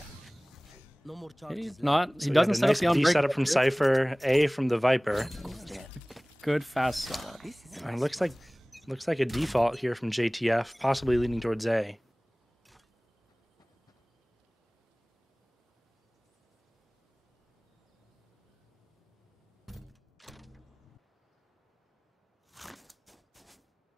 No more charges. He's not. So He we got doesn't set nice up the B unbreakable. setup from. Cypher, A from the Viper, Good fast setup. This is a and it nice. looks like looks like a default here from JTF, possibly leaning towards A.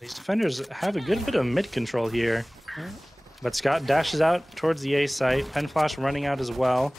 These defenders have a good bit of mid control here. But Scott dashes out towards the A site. Pen Flash running out as well.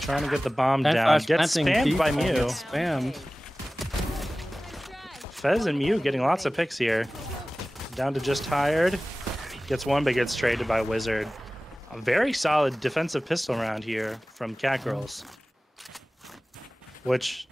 Trying to get the bomb Pen down. Gets spammed by Mew. gets Spammed. Fez and Mew getting lots of picks here. Down to just tired. Gets one, but gets traded by Wizard. A very solid defensive pistol round here from Cat Girls. Which,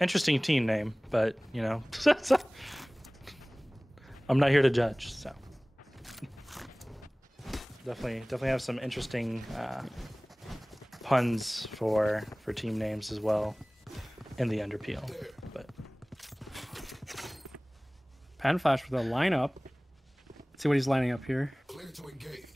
interesting team name, but you know, I'm not here to judge. So definitely, definitely have some interesting uh, puns for for team names as well in the underpeel. But Penflash with a lineup. Let's see what he's lining up here.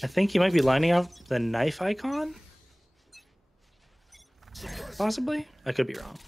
I think he might be lining up the knife icon. Possibly. I could be wrong.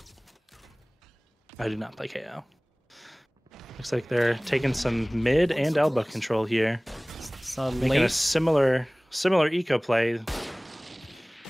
I do not play KAY/O. Looks like they're taking some mid and elbow control here, So making a similar similar eco play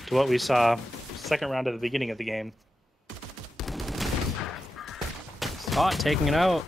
to what we saw second round at the beginning of the game. Scott taking it out.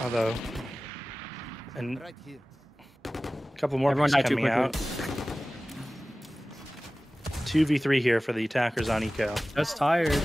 Although, and Right here. a couple more Everyone picks died too coming out. Two v three here for the attackers on eco. That's tired.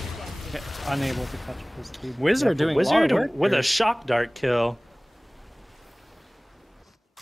Unable to catch his team. Wizard Yeah, doing Wizard a with here. a shock dart kill,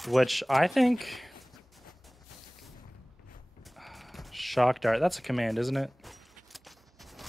which I think shock dart. That's a command, isn't it?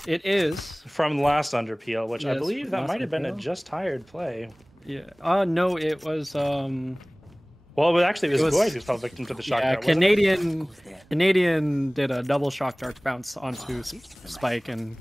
It is. From the last underpeel, which I believe that might have been a just tired play. Yeah. Uh no, it was um Well, it actually, it was, It was- who fell victim to the shock yeah, dart. Canadian Canadian did a double shock dart bounce onto Spike and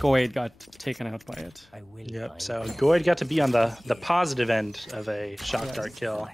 Goyd got taken out by it. I will Yep. So Goyd got to be on the the positive end of a shock dart kill.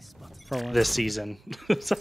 For one. this season. So-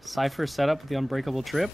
Cypher set up with the unbreakable trip.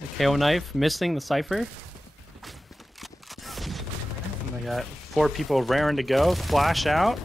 The KAY/O knife missing the Cypher. And they got four people raring to go. Flash out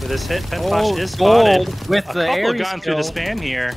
with this hit. Pen Oh, Flash is spotted. with a the couple airy gone through the skill. span here.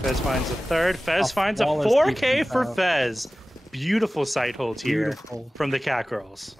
One enemy remaining. Fez finds a third. Fez A finds a 4K for out. Fez. Beautiful sight holds here Beautiful. from the Cat Girls.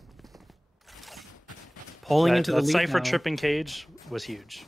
Pulling that into the Cypher now. tripping cage was huge.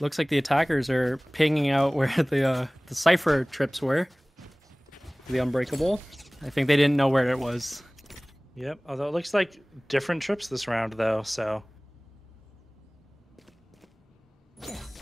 Looks like the attackers are pinging out where the uh, the Cypher trips were. The unbreakable. I think they didn't know where it was. Yep. Although it looks like different trips this round though, so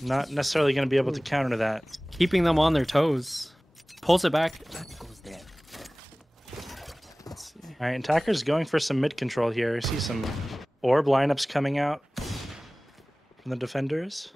not necessarily going to be able to counter that. Keeping them on their toes. Pulls it back. That goes there. All right, attackers going for some mid control here. I see some orb lineups coming out from the defenders.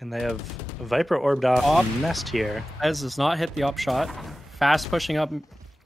And they have Viper orbed off Op. Nest here. Ez does not hit the up shot. Fast pushing up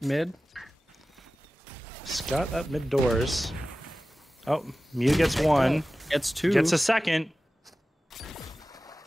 mid. Scott up mid doors. Oh, Mew gets one. Gets two. Gets a second.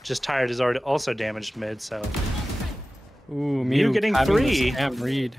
Just tired is already also damaged mid, so Ooh, Mew Mew getting having the three. spam read.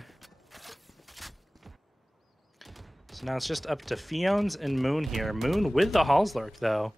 so now it's just up to Fion's and Moon here. Moon with the Halslurk though.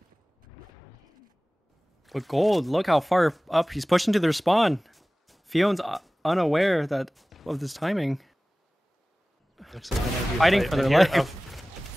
But Gold, look how far up he's pushing to their spawn. Fion's uh, unaware that of this timing. Looks like there might be a Fighting fight for their life.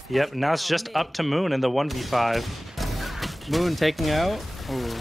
Yep, now it's just up to Moon in the 1v5. Moon taking out. Ooh,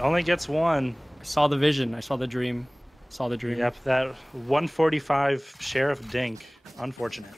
only gets one. I saw the vision. I saw the dream. Saw the dream. Yep, that 145 Sheriff Dink. Unfortunate.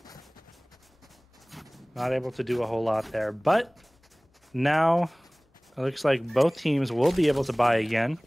Not able to do a whole lot there. But now it looks like both teams will be able to buy again.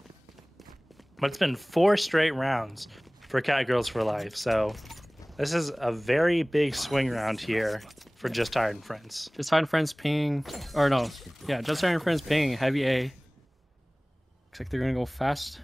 But it's been four straight rounds for Cat Girls for Life. So this is a very big swing round here for Just Tired and Friends. Just Tired and Friends ping. Or no. Yeah, Just Tired and Friends ping. Heavy A. Looks like they're going to go fast.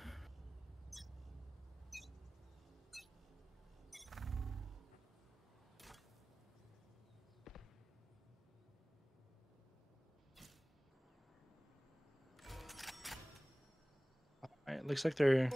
Alright, looks like they're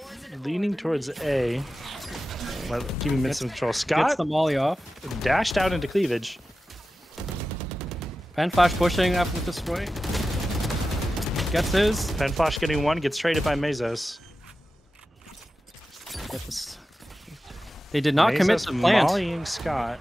leaning towards A. Well, keeping mid control. Scott Gets the molly off. dashed out into cleavage. Pen Flash pushing up with the destroy. gets his. Pen Flash getting one, gets traded by Mezos. Get this. They did not commit Mezos to plant. mollying Scott.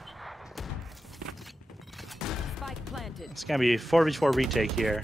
Spike planted. It's gonna be 4v4 retake here.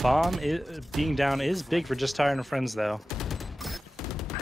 Bomb i being down is big for just tired and friends though.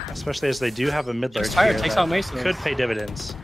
Especially as they do have a mid lurk Just Tired here takes out Mason. Could pay dividends.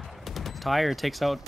Tire takes out.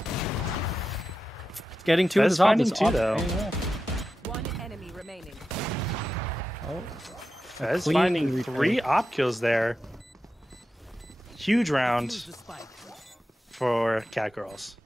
Getting two Fez is off. finding two, off. though. One enemy remaining. Oh, Fez finding retake. three op kills there. Huge round Use the spike. for Cat Girls.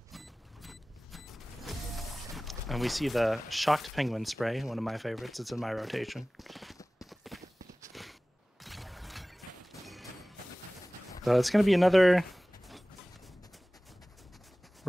And we see the shocked penguin spray, one of my favorites. It's in my rotation. So it's going to be another.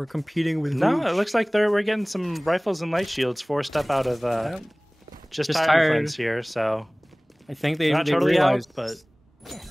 We're competing with. No, Rouge. it looks like they're we're getting some rifles and light shields four step out of uh, just, Just tired, tired. friends here. So I think they, not they totally out, realized but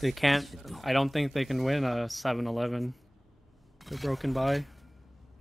they can't. I don't think they can win a 7-Eleven. They're broken by.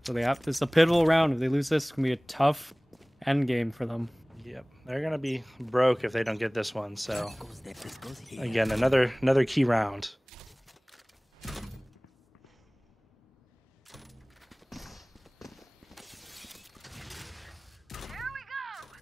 So they have. To. It's a pivotal round. If they lose this, it's gonna be a tough end game for them. yep, they're gonna be broke if they don't get this one. So Goes there, this goes here. again, another another key round.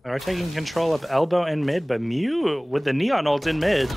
They're taking control of elbow and mid, but Mew with the neon ult in mid.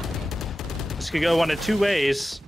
This could go one of two ways.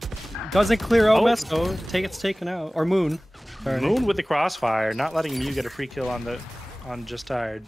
Doesn't clear out Oh. Take it's taken out or Moon. Sorry. Moon with the crossfire, not letting Mew get a free kill on the on just tired.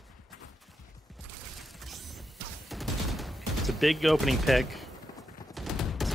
It's a big opening pick.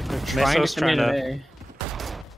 They're trying Meso's to trying to-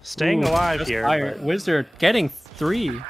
Staying Ooh, alive here. Wizard getting three.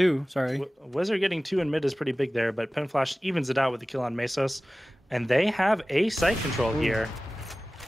Two, sorry. Wizard getting two in mid is pretty big there, but Pen Flash evens it out with the kill on Mesos. And they have a site control here.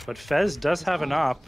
But Fez does have an op.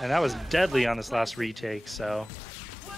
And that was deadly on this last retake, so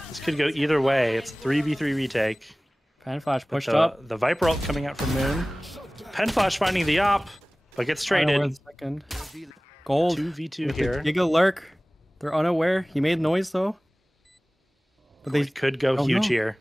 this could go either way. It's a 3v3 retake. Penflash pushed the, up. The Viper ult coming out from Moon. Pen Flash finding the op, but gets traded. Second. Gold. 2v2 with here. Giga lurk. They're unaware. He made noise though. But they It could go huge know. here.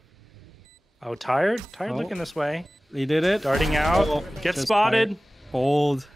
Oh, tired? Tired Oh. looking this way. they did it. Darting out. Oh, Gets just spotted. tired. Gold.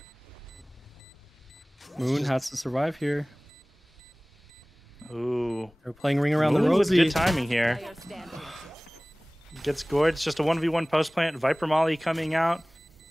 Moon has to survive here. Ooh. They're playing ring around Moon the rosy. good timing here. Gets gored. It's just a 1v1 post plant. Viper Molly coming out.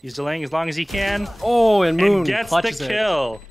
He's delaying as long as he can. Oh, and Moon and gets the it. kill.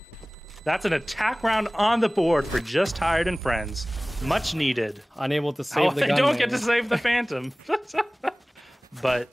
That's an attack round on the board for Just Tired and Friends. Much needed. Unable to save Oh, the they gun. don't get to save the Phantom. but,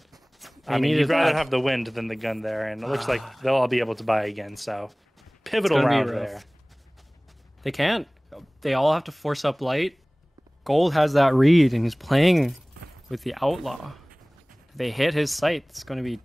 I They mean, you'd rather that. have the wind than the gun there. And it looks like ah. they'll all be able to buy again. So, pivotal round there. They can't. They all have to force up light. Gold has that read, and he's playing with the outlaw. If they hit his sight, it's going to be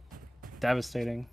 devastating.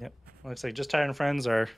Yep. Looks like Just Tired and Friends are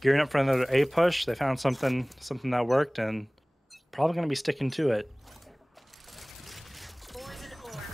gearing up for another A push. They found something something that worked and probably going to be sticking to it.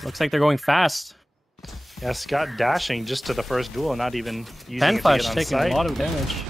Looks like they're going fast. Yeah, Scott dashing just to the first duel, not even using Pen it to Flash get on taking sight. a lot of damage.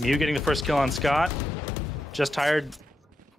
Mew getting the first kill on Scott. Just tired,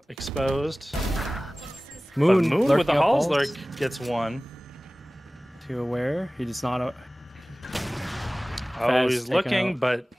exposed. Moon, Moon with the Halls lurk gets one. Too aware. He does not. uh, Oh, Fez he's looking, out. but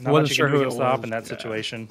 not Wasn't sure who it stop was, in that yeah. situation.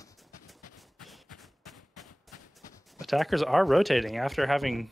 Attackers are rotating after having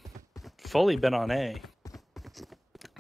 fully been on A.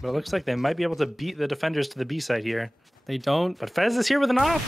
But it looks like they might be able to beat the defenders to the B side here. They don't. But Fez is here with an op.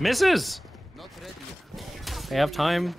Misses. They have time.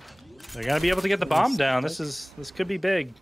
They're gonna be able to get the bomb down. This is this could be big.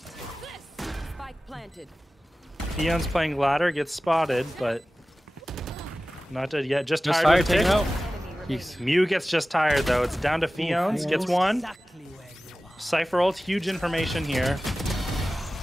Spike playing ladder, gets spotted, but not dead yet. Just, Just tired. Tired with a taking pick. out. Enemy He's Mew gets just tired though. It's down to Fion's. Gets one. Exactly where you are. Cypher ult, huge information here.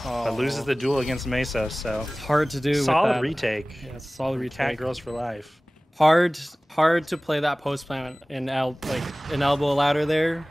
But oh. loses the duel against Mesa, so hard to do. solid retake. Yeah, solid Cat retake. girls for life. Hard, hard to play that post plant in el like an elbow ladder there,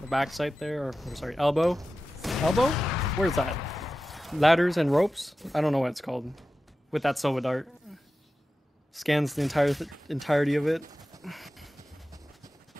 the backside there, or, or sorry, elbow, elbow. Where's that? Ladders and ropes. I don't know what it's called. With that Sova dart, scans the entire entirety of it.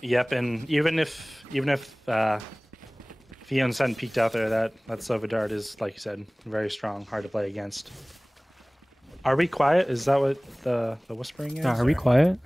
Yep, and even if even if uh, If Eons hadn't peeked out there, that that Sova Dart is, like you said, very strong, hard to play against. Are we quiet? Is that what the the whispering is? Are we quiet?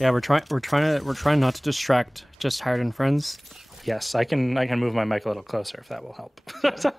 Yeah, we're trying. We're trying to. We're trying not to distract just tired and friends. Yes, I can. I can move my mic a little closer if that will help.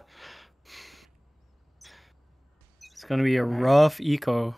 It's gonna be a rough eco.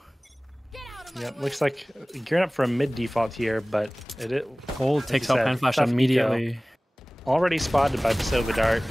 Yep, looks like gearing up for a mid default here, but it, it Gold takes you out Pen Flash tough eco. immediately. Already spotted by the Sova Dart.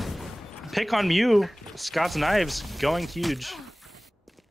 Pick on Mew. Scott's knives going huge.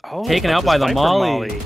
Oh, Taken out by the Viper Molly.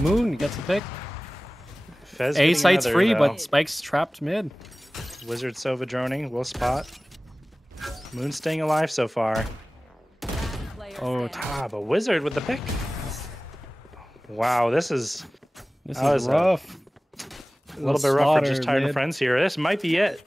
Moon gets a pick. Fez A getting site's another, free, though. but Spike's trapped mid. Wizard Sova droning. Will spot. Moon staying alive so far. Oh, standing. Ah, but Wizard with the pick. Wow, this is This is was a rough. a little bit rough for just tired mid. friends here. This might be it.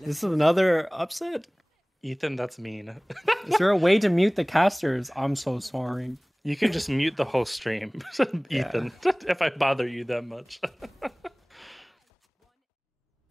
This is another upset. Ethan, that's mean. Is there a way to mute the casters? I'm so sorry. You can just mute the whole stream, Ethan, if I bother you that much.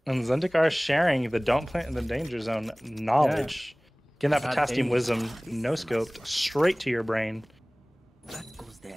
and Zendikar sharing the don't plant in the danger zone knowledge. Getting that potassium wisdom no scoped straight to your brain.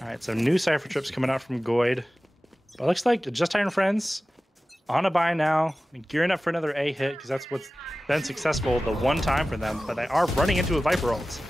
Alright, so new Cypher Trips coming out from Goid. But looks like Just Iron Friends on a buy now, gearing up for another A hit, because that's what's been successful the one time for them, but they are running into a Viper ult.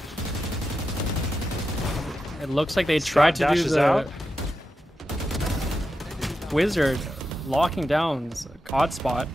It looks like they Scott tried to do the out. Wizard locking down odd spot.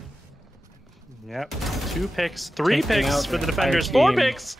Yep, two picks, three Taking picks for the defenders, four picks!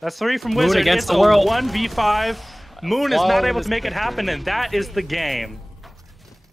That's three from Wizard, it's a 1v5. Moon is not able to make it victory. happen, and that is the game.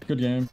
Good game.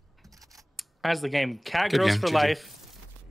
As the game, Cat Good Girls game, for GG. life,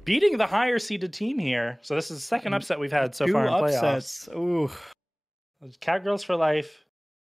beating the higher seeded team here. So this is the second upset we've had so Two far in playoffs. upsets. Ooh. Cat Girls for Life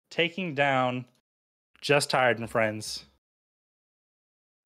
taking down Just Tired and Friends.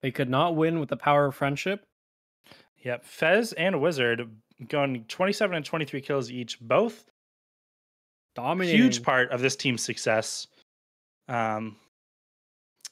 They could not win with the power of friendship. Yep, Fez and Wizard going 27 and 23 kills each, both Dominating. huge part of this team's success. Um,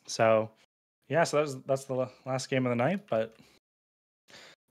so yeah, so that's that's the last game of the night. But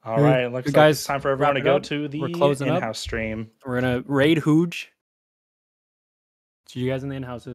all Good- right, it looks like guys, it's time for everyone to go up. to the We're closing up. in-house stream. We're gonna raid Hooge. See you guys in the in houses.